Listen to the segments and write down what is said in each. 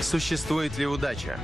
Существует ли удача?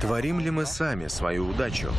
Творим ли мы сами свою удачу?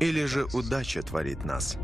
Или же удача творит нас?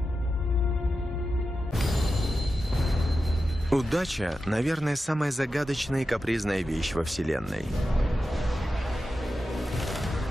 Удача, наверное, самая загадочная и капризная вещь во Вселенной.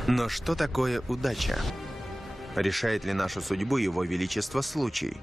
Но что такое удача? Решает ли нашу судьбу его величество случай?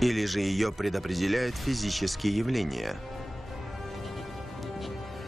Или же ее предопределяют физические явления?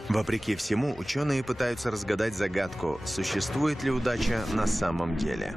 Вопреки всему, ученые пытаются разгадать загадку, существует ли удача на самом деле.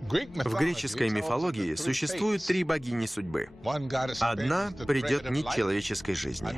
В греческой мифологии существуют три богини судьбы. Одна придет нить человеческой жизни,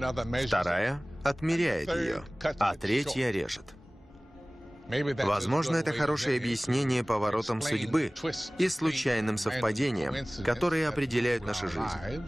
вторая отмеряет ее, а третья режет. Возможно, это хорошее объяснение поворотам судьбы и случайным совпадениям, которые определяют нашу жизнь.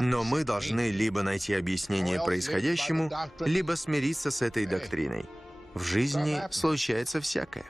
Но мы должны либо найти объяснение происходящему, либо смириться с этой доктриной. В жизни случается всякое.